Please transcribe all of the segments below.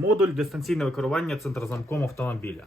Модуль дистанційного керування центрозамком автомобіля.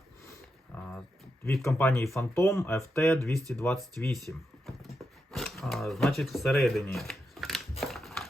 Від компанії Phantom FT228. Е, Значить, всередині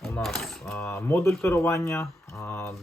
у нас модуль керування,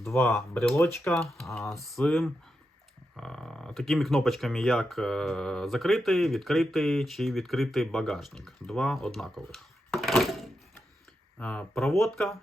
два брелочка а, з такими кнопочками, як е, закритий, відкритий чи відкритий багажник. Два однакових. Проводка,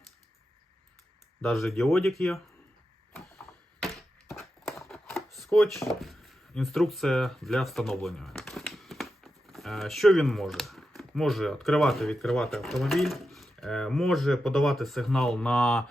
навіть діодик є. Скотч, інструкція для встановлення. Е, Що він може? Може відкривати, відкривати автомобіль, е, може подавати сигнал на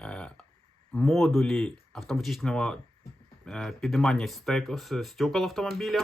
е, модулі автоматичного підіймання стекол автомобіля,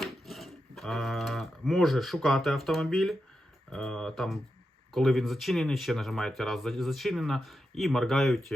може шукати автомобіль. Там, коли він зачинений, ще нажимаєте раз за- зачинено і моргають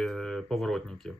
поворотники.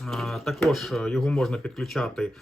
Е, Також е, його можна підключати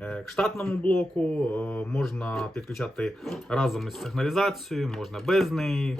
е, к штатному блоку, можна підключати разом із сигналізацією, можна без неї.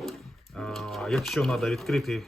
Якщо треба відкрити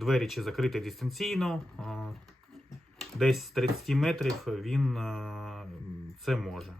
двері чи закрити дистанційно, десь з 30 метрів він це може.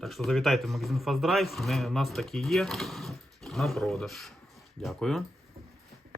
Так що завітайте в магазин Fast Drive, у нас такі є на продаж. Дякую.